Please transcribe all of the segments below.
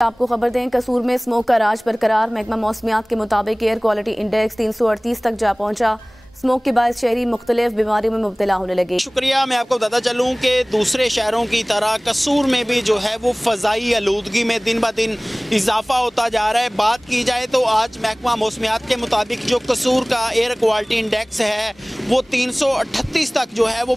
आपको खबर दें, कसूर में स्मोक का राज बरकरार। महकमा मौसमियात के मुताबिक एयर क्वालिटी इंडेक्स तीन सौ अड़तीस तक जा पहुँचा। स्मोक के बाद शहरी मुख्तलिफ़ बीमारियों में मुबतला होने लगे। शुक्रिया, मैं आपको बताता चलूँ कि दूसरे शहरों की तरह कसूर में भी जो है वो फ़जाई आलूदगी में दिन ब दिन इजाफा होता जा रहा है। बात की जाए तो आज महकमा मौसमियात के मुताबिक जो कसूर का एयर क्वालिटी इंडेक्स है, वो तीन सौ अट्ठतीस तक जो है वो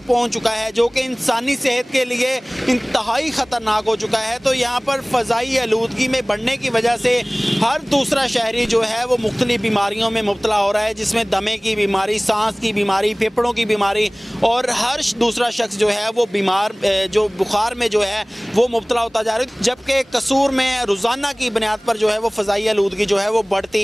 पहुँच चुका है, जो कि इंसानी सेहत के लिए इंतहाई ख़तरनाक हो चुका है। तो यहाँ पर फ़जाई आलूदगी में बढ़ने की वजह से हर दूसरा शहरी जो है वो मुख्तलि बीमारियों में मुबतला हो रहा है, जिसमें दमे की बीमारी सांस की बीमारी, फेफड़ों की बीमारी और हर दूसरा शख्स जो है वो बीमार जो बुखार में जो है वो मुबतला होता जा रहा है। जबकि कसूर में रोज़ाना की बुनियाद पर जो है वो फ़जाई आलूदगी जो है वो बढ़ती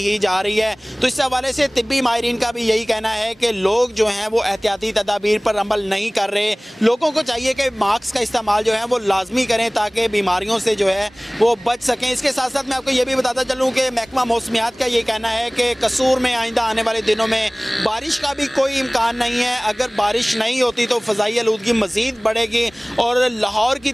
ही जा रही है। तो इस हवाले से तिब्बी माहरीन का भी यही कहना है कि लोग जो हैं वो एहतियाती तदाबीर पर अमल नहीं कर रहे। लोगों को चाहिए कि मास्क का इस्तेमाल जो है वो लाजमी करें ताकि बीमारियों से जो है वो बच सकें। इसके साथ साथ मैं आपको ये भी बताता चलूँ कि महकमा मौसमियात का ये कहना है कि कसूर में आइंदा आने वाले दिनों में बारिश का भी कोई इम्कान नहीं है। अगर बारिश नहीं होती तो फ़जाई आलूदगी मज़ीद बढ़ेगी और लाहौर की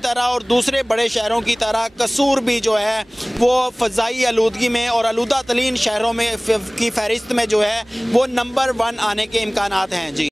तरह और दूसरे बड़े शहरों की तरह कसूर भी जो है वो फ़जाई आलूदगी में और आलूदा तरीन शहरों में की फहरिस्त में जो है वो नंबर वन आने के इम्कान हैं। जी।